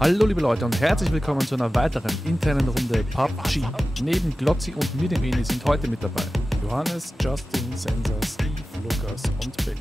Hallo liebe Leute und herzlich willkommen zu einer weiteren internen Runde PUBG. Neben Glotzi und mir, dem Eni, sind heute mit dabei Johannes, Justin, Sensor, Steve, Lukas und Billy.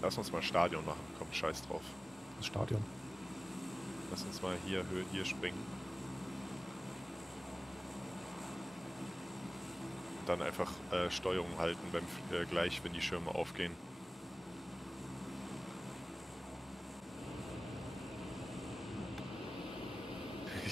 Lass uns mal Stadion machen, komm, scheiß drauf. Das Stadion. Lass uns mal hier, Höhe, hier springen. Dann einfach äh, Steuerung halten beim äh, gleich, wenn die Schirme aufgehen.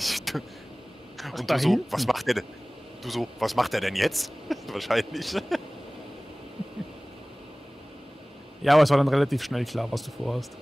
Ich, und da du so, hinten. was macht der denn? Du so, was macht er denn jetzt? Wahrscheinlich. Ja, aber es war dann relativ schnell klar, was du vorhast.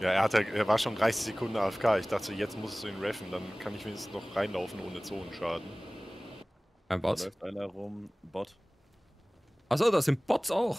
Ja, er, hatte, er war schon 30 Sekunden AFK. Ich dachte, jetzt musst du ihn reffen, dann kann ich wenigstens noch reinlaufen ohne Zonenschaden. Ein Da Bot. läuft einer rum, Bot. Achso, das sind Bots auch.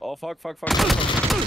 Oh, fuck, fuck, fuck, fuck. fuck.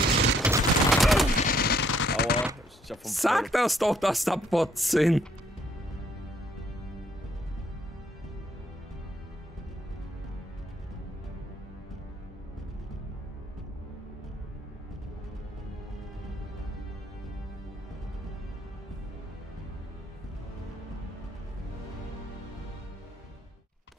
Aua, Sag das doch, dass da Bots sind.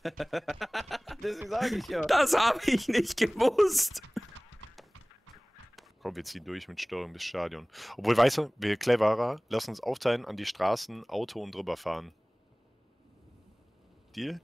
Deswegen sage ich ja. Das habe ich nicht gewusst. Komm, wir ziehen durch mit Steuerung bis Stadion. Obwohl, weißt du, wir cleverer, lass uns aufteilen an die Straßen, Auto und drüber fahren. Deal?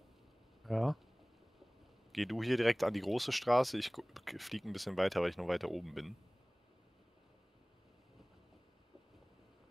Ja. Geh du hier direkt an die große Straße, ich fliege ein bisschen weiter, weil ich noch weiter oben bin.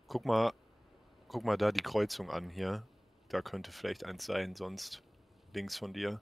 Guck mal, guck mal da die Kreuzung an hier. Da könnte vielleicht eins sein, sonst links von dir.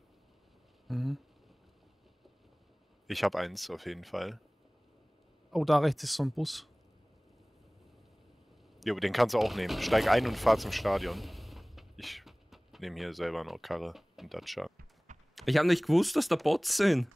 Mhm. Ich habe eins auf jeden Fall. Oh, da rechts ist so ein Bus. Jo, den kannst du auch nehmen. Steig ein und fahr zum Stadion. Ich nehme hier selber eine Karre und Dacia. Ich habe nicht gewusst, dass da Bots sind.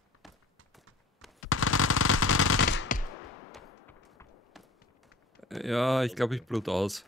Ja, ich glaube, ich blut aus.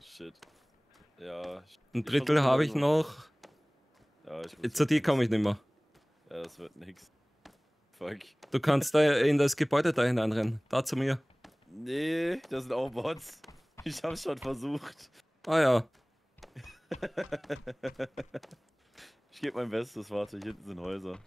Shit. Ja. Ich, Ein Drittel habe ich noch. Ja, ich muss Zu dir komme ich nicht mehr. Ja, das wird nix. Fuck. Du kannst da in das Gebäude da hineinrennen. Da zu mir. Nee, das sind auch Bots. Ich hab's schon versucht. Ah ja. Ich gebe mein Bestes, warte, hier hinten sind Häuser.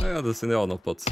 Ah ja, das sind ja auch noch Bots.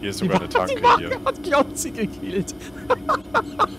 Hier ist sogar eine Tanke hier. hat Glotzi gekillt.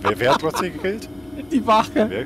Wer, wer hat was hier gekillt? Die Wache. Wer?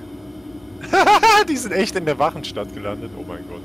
die sind echt in der Wachenstadt gelandet. Oh mein Gott.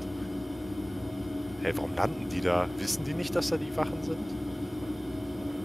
Hey, warum landen die da? Wissen die nicht, dass da die Wachen sind?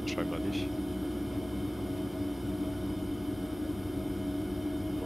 Scheinbar nicht.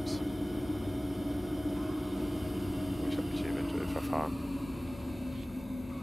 Ups. Oh, ich habe mich eventuell verfahren.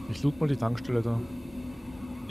Ich loot mal die Tankstelle da.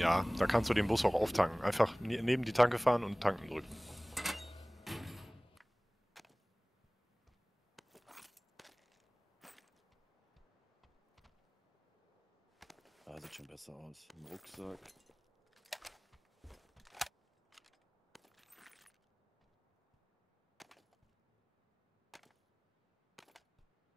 Ja, da kannst du den Bus auch auftanken. Einfach ne neben die Tanke fahren und tanken drücken. Ah, sieht schon besser aus. Ein Rucksack.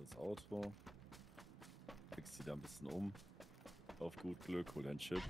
Ins Auto. Fix die da ein bisschen um. Auf gut Glück, hol dein Chip.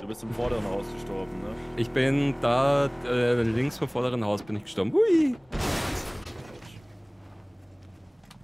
Du bist im vorderen Haus gestorben, ne? Ich bin da äh, links vom vorderen Haus bin ich gestorben. Hui!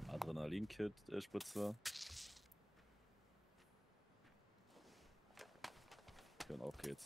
Adrenalin-Kit, äh, Spritze. Okay, und auf geht's.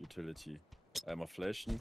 Utility. Einmal flashen.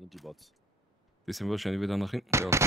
Und die Bots. Die sind wahrscheinlich wieder nach hinten gelaufen.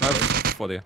Nein, vor dir.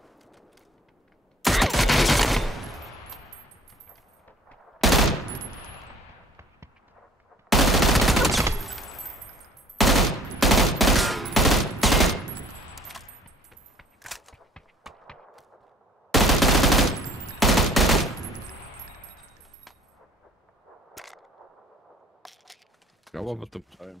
Glaube aber, du, Teilen.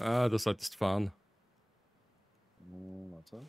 ah, du solltest fahren. Hm, warte.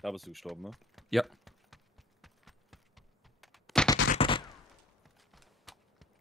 Da bist du gestorben, ne? Ja.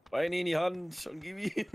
Beine in die Hand und gib ihm.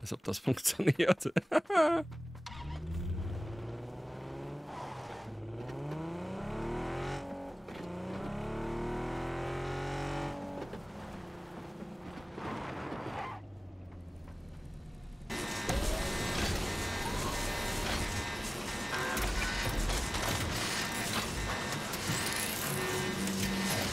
Als ob das funktioniert.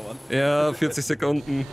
Mann. ja, 40 Sekunden.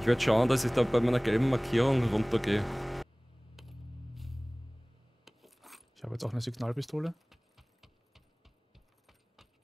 Ich werde schauen, dass ich da bei meiner gelben Markierung runtergehe. Ich habe jetzt auch eine Signalpistole.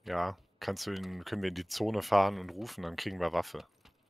Ja, kannst du in, können wir in die Zone fahren und rufen, dann kriegen wir Waffe.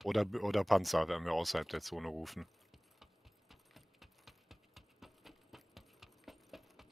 Oder, oder Panzer, wenn wir außerhalb der Zone rufen.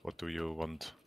What do you want?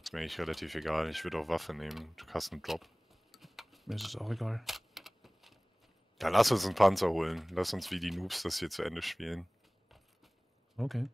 Ist mir eigentlich relativ egal. Ich würde auch Waffe nehmen. Du hast einen Drop. Mir ist es auch egal. Dann lass uns einen Panzer holen. Lass uns wie die Noobs das hier zu Ende spielen. Okay.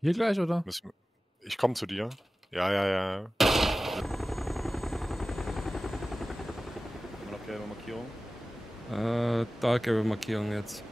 Hier gleich, oder? Müssen Ich komme zu dir. Ja, ja, ja. Immer noch gelbe Markierung. Äh, da gelbe Markierung jetzt.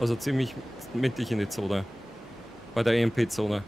Also ziemlich mittig in die Zone. Bei der EMP-Zone.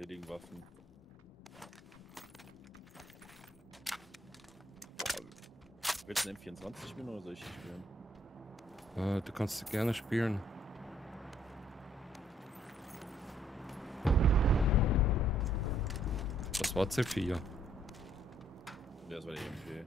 Ledigen Waffen. Boah, willst du einen M24 spielen oder soll ich Äh, du kannst gerne spielen. Das war C4. Ja, das war die EMP.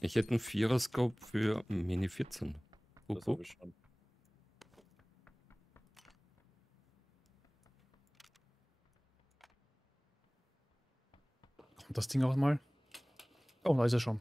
Ich hätte einen Vierer-Scope für Mini 14. Hup, Das habe ich schon. Das Ding auch mal? Oh, da ist er schon.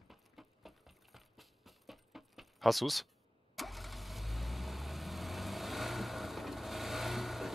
Hast du's?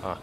Ah.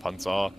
Panzer.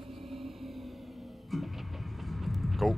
Go.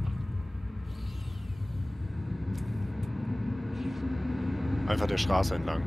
Einfach der Straße entlang.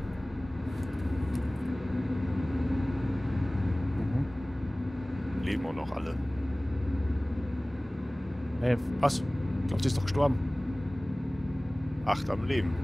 Mhm. Leben auch noch alle. Hey, was? Ich glaube, sie ist doch gestorben. Acht am Leben.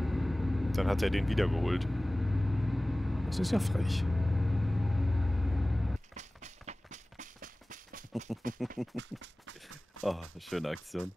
Dann hat er den wiedergeholt. Das ist ja frech. Ah, schöne Aktion.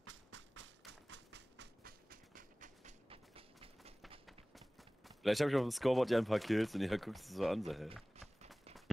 Vielleicht habe ich auf dem Scoreboard ja ein paar Kills und ihr guckt es so an, so, hä?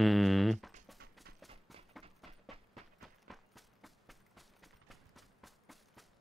Mhm.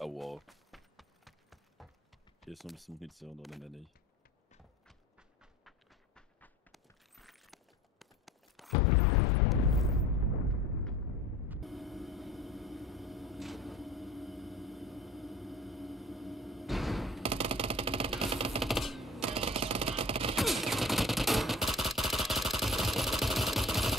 Ah, wow. Hier ist noch ein bisschen Munition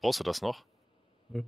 Brauchst du das noch? Ah,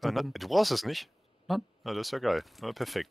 da na, oben. du brauchst es nicht? Nein. Na, das ist ja geil. Na, perfekt.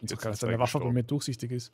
Und so geil, ist dass deine Waffe mir durchsichtig ist.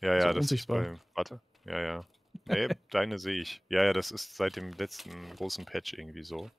Ja, ja, So das unsichtbar. ist bei, Warte. Ja, ja. Nee, deine sehe ich. Ja, ja, das ist seit dem letzten großen Patch irgendwie so.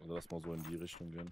Also lass mal so in die Richtung gehen.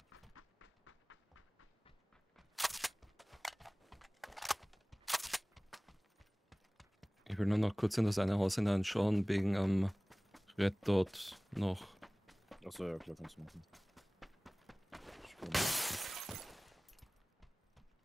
Ich will nur noch kurz in das eine Haus hineinschauen, wegen am Red Dot noch. Achso, ja klar, kannst du machen.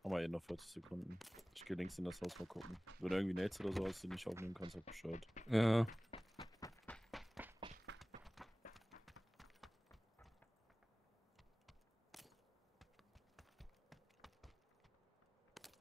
Haben wir eh noch 40 Sekunden. Ich gehe links in das Haus mal gucken. Wenn du irgendwie Nates oder so hast, die nicht aufnehmen kannst, sag Bescheid. Ja.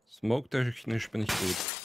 Smoke-technisch bin ich gut.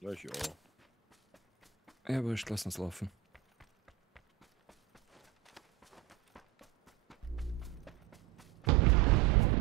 Ja, ich auch. Ja, wurscht, lass uns laufen.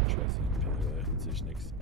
Scheiße, ey, sehe ich nix.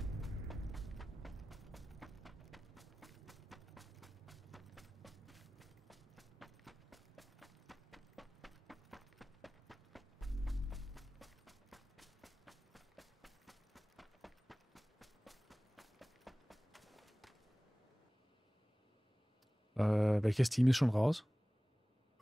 Äh, welches Team ist schon raus?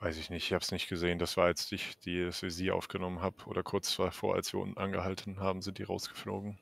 Weiß ich nicht, ich habe es nicht gesehen. Das war, als ich die sie aufgenommen habe. Oder kurz davor, als wir unten angehalten haben, sind die rausgeflogen.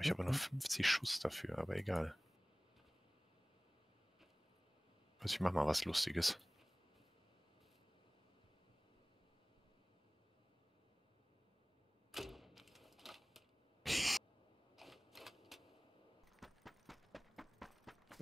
Ich habe nur 50 Schuss dafür, aber egal. Also ich mach mal was Lustiges.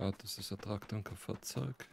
Ah, das ist ein Traktor und kein Fahrzeug.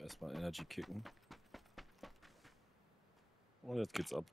Erstmal Energy kicken. Und jetzt geht's ab.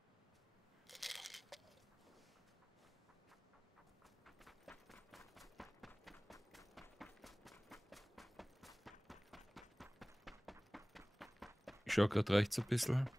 Ich schau grad rechts ein bisschen.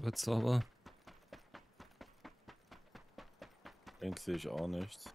Aber sauber. Links sehe ich auch nichts.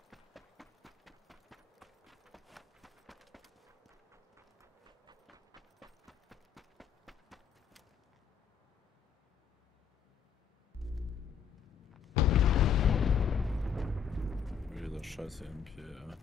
Wieder scheiße MP, ja.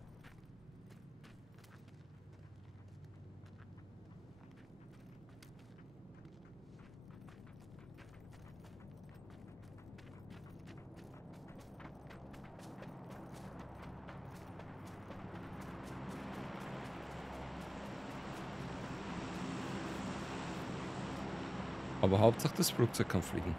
Aber Hauptsache das Flugzeug kann fliegen.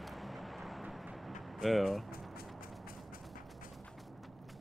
Ja, ja.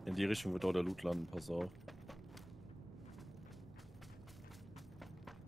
In die Richtung wird auch der Loot landen, pass auf.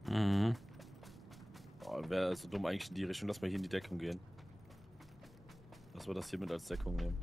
Mhm. Oh, Wäre also dumm eigentlich in die Richtung. Lass mal hier in die Deckung gehen. Lass wir das hier mit als Deckung nehmen.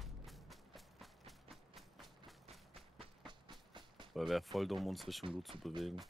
Weil wäre voll dumm, uns Richtung Loot zu bewegen.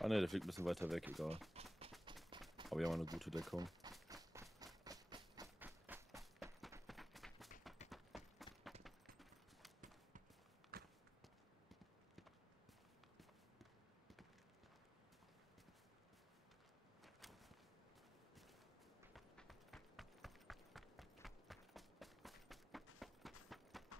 Ah ne, der fliegt ein bisschen weiter weg, egal. Aber wir haben eine gute Deckung.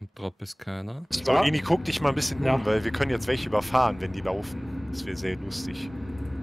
Am Drop ist keiner. So, Ini, guck dich mal ein bisschen Ja. um, weil wir können jetzt welche überfahren, wenn die laufen. Das wäre sehr lustig.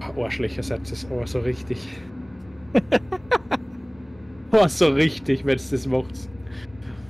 Arschlöcher setzt es oh, so richtig. oh, so richtig, wenn es das macht.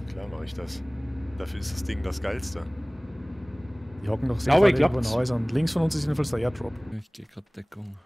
Klar mache ich das. Dafür ist das Ding das Geilste. Die hocken doch sehr Ja, aber weit über den. Häusern. Links von uns ist jedenfalls der Airdrop. Ich gehe gerade Deckung.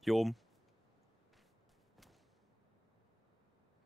Hier oben.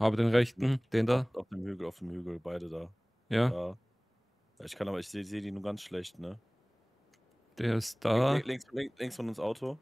Habe den rechten, den da. Auf dem Hügel, auf dem Hügel, beide da. Ja. Ja, Ich kann aber, ich sehe seh die nur ganz schlecht, ne? der ist da. Link- Links, links, links von uns Auto.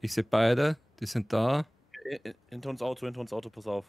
Ich sehe beide, die sind da. Hinter uns Auto, hinter uns Auto, pass auf.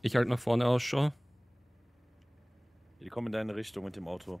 Ich halt nach vorne Ausschau. Die kommen in deine Richtung mit dem Auto.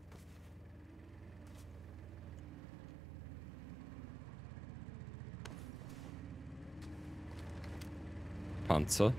Panzer.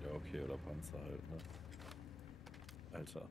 Ja, okay, oder Panzer halt, ne? Alter.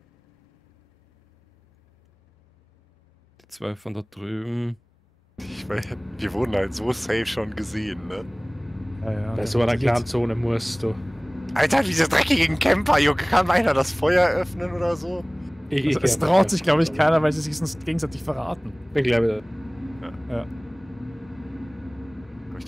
Die zwei von da drüben. Ich mein, wir wurden halt so safe schon gesehen, ne? Ja, ja. Bei so einer Jetzt- kleinen Zone musst du. Alter, diese dreckigen Camper, Junge. Kann einer das Feuer öffnen oder so? Ich, Also, es traut sich, glaube ich, keiner, weil sie sich sonst gegenseitig verraten. bin, glaube Kann ich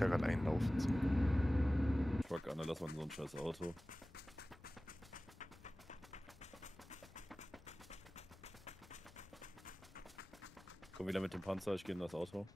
da gerade einlaufen? Truck an, lass mal in so ein scheiß Auto. Komm wieder mit dem Panzer, ich gehe in das Auto.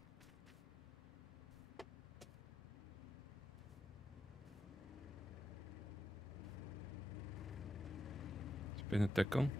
Ich bin in Deckung.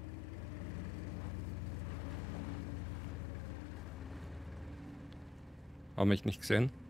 Haben mich nicht gesehen.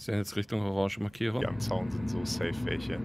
Sind jetzt Richtung orange Markierung. Ja, am Zaun sind so safe welche.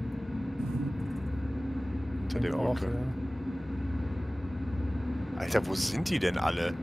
Hinter der auch, Brücke. ja. Alter, wo sind die denn alle?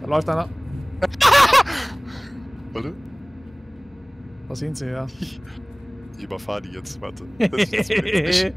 Da läuft einer. Warte. Da sind sie, ja. Ich überfahre die jetzt, warte. Das ist. Weil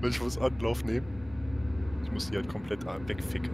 ich muss Anlauf nehmen. Ich muss die halt komplett an- wegficken.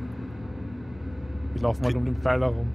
Die laufen halt um den Pfeiler rum.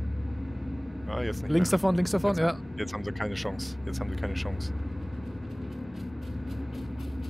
Ah, jetzt nicht Links mehr. davon, links davon, Jetzt, ja. Jetzt haben sie keine Chance. Jetzt haben sie keine Chance.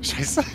Scheiße.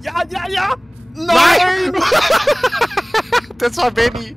Ja, ja, ja! Nein! das war Benny.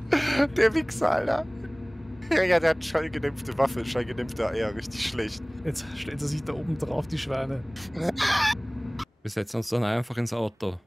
Der Wichser, Alter. Ja, ja, der hat schallgedämpfte Waffe, schallgedämpfte AR, richtig schlecht. Jetzt stellt sie sich da oben drauf, die Schweine. Wir setzen uns dann einfach ins Auto.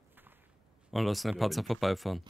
Und lassen den Ja, Panzer wenn- vorbeifahren.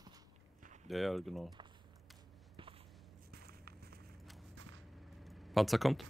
Ja, ja, genau. Panzer kommt.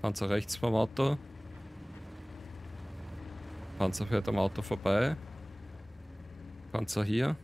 Panzer rechts vom Auto. Panzer fährt am Auto vorbei. Panzer hier.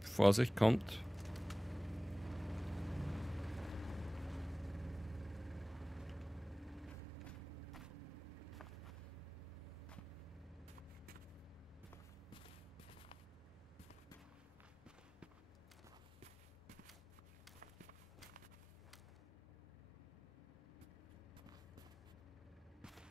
Vorsicht, kommt.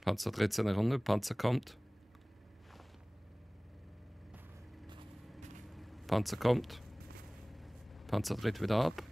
Panzer dreht seine Runde, Panzer kommt. Panzer kommt. Panzer dreht wieder ab.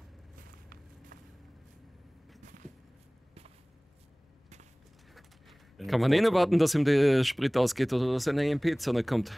Kann man eh nur warten, dass ihm der Sprit ausgeht oder dass eine EMP-Zone kommt.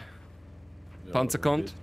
Ja, Panzer kommt.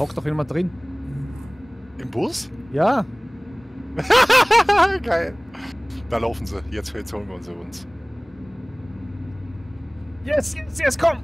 Hockt doch jemand drin. Im Bus? Ja, Geil. Da laufen sie. Jetzt, jetzt holen wir uns uns. yes, yes, yes, komm!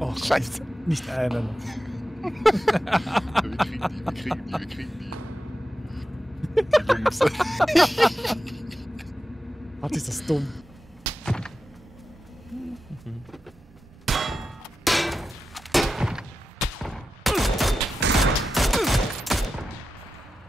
Oh, Gott, Scheiße. nicht einen. Wir kriegen die, wir kriegen die, wir kriegen die. Die Bumse. Was ist das dumm?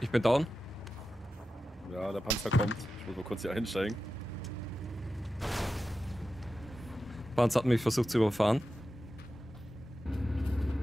Ich bin down. Ja, der Panzer kommt. Ich muss mal kurz hier einsteigen. Panzer hat mich versucht zu überfahren.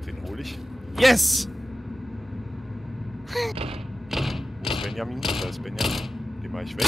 Den hole ich. Yes! Wo ist Benjamin? Da ist Benjamin. Den mach ich weg.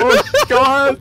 Oh Gott!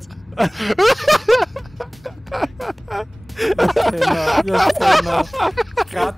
Penner, ihr Penner.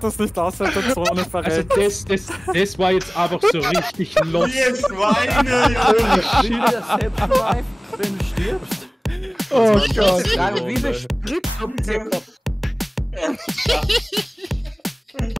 Das nicht außerhalb der Zone Also verrät. das, das, das war jetzt einfach so richtig los. Ihr Schweine, Junge! Shit, der Sepp live, wenn du stirbst. Oh Gott. wie. Sprit habt ihr gehabt?